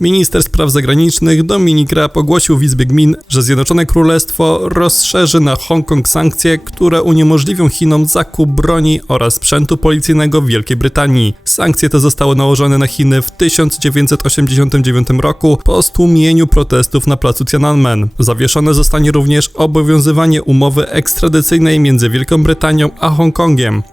Minister spraw zagranicznych Dominik Raab ogłosił w Izbie Gmin, że Zjednoczone Królestwo rozszerzy na Hongkong sankcje, które uniemożliwią Chinom zakup broni oraz sprzętu policyjnego w Wielkiej Brytanii. Sankcje te zostały nałożone na Chiny w 1989 roku po stłumieniu protestów na placu Tiananmen. Zawieszone zostanie również obowiązywanie umowy ekstradycyjnej między Wielką Brytanią a Hongkongiem.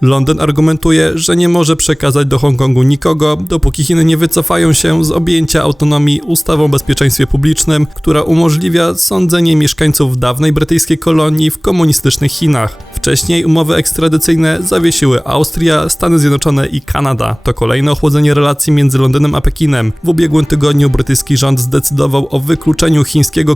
Londyn argumentuje, że nie może przekazać do Hongkongu nikogo, dopóki Chiny nie wycofają się z objęcia autonomii ustawą o bezpieczeństwie publicznym, która umożliwia sądzenie mieszkańców dawnej brytyjskiej kolonii w komunistycznych Chinach. Wcześniej umowy ekstradycyjne zawiesiły Austria, Stany Zjednoczone i Kanada. To kolejne ochłodzenie relacji między Londynem a Pekinem. W ubiegłym tygodniu brytyjski rząd zdecydował o wykluczeniu chińskiego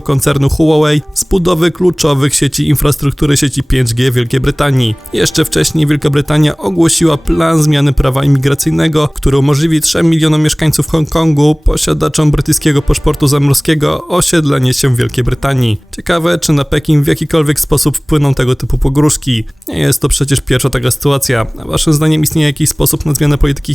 koncernu Huawei z budowy kluczowych sieci infrastruktury sieci 5G w Wielkiej Brytanii. Jeszcze wcześniej Wielka Brytania ogłosiła plan zmiany prawa imigracyjnego, który umożliwi 3 milionom mieszkańców Hongkongu, posiadaczom brytyjskiego paszportu zamorskiego, osiedlenie się w Wielkiej Brytanii. Ciekawe, czy na Pekin w jakikolwiek sposób wpłyną tego typu pogróżki. Nie jest to przecież pierwsza taka sytuacja. Waszym zdaniem istnieje jakiś sposób na zmianę polityki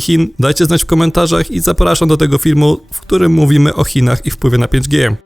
Chin? Dajcie znać w komentarzach i zapraszam do tego filmu, w którym mówimy o Chinach i wpływie na 5G.